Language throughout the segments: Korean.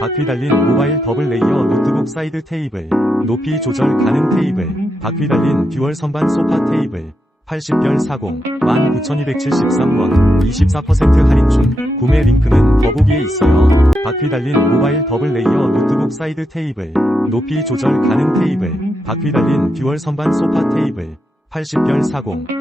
바퀴 달린 모바일 더블 레이어 노트북 사이드 테이블, 높이 조절 가능 테이블, 바퀴 달린 듀얼 선반 소파 테이블, 80별 40, 19,273원, 24% 할인 중, 구매 링크는 더보기에 있어요. 바퀴 달린 모바일 더블 레이어 노트북 사이드 테이블, 높이 조절 가능 테이블, 바퀴 달린 듀얼 선반 소파 테이블, 80별 40,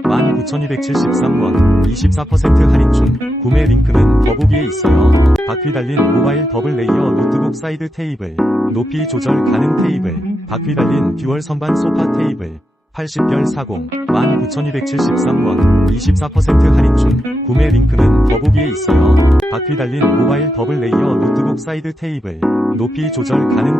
19,273원, 24% 할인 중, 구매 링크는 더보기에 있어요. 바퀴 달린 모바일 더블 레이어 노트북 사이드 테이블, 높이 조절 가능 테이블, 바퀴 달린 듀얼 선반 소파 테이블, 80별 40, 19,273원, 24% 할인 중, 구매 링크는 더보기에 있어요. 바퀴 달린 모바일 더블 레이어 노트북 사이드 테이블, 높이 조절 가능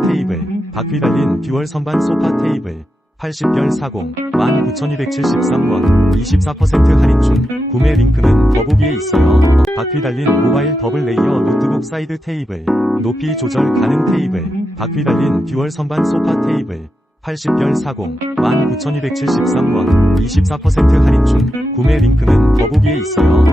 테이블, 바퀴 달린 듀얼 선반 소파 테이블, 80별 40, 19,273원, 24% 할인 중, 구매 링크는 더보기에 있어요. 바퀴 달린 모바일 더블 레이어 노트북 사이드 테이블, 높이 조절 가능 테이블, 바퀴 달린 듀얼 선반 소파 테이블, 80별 40, 19,273원, 24% 할인 중, 구매 링크는 더보기에 있어요.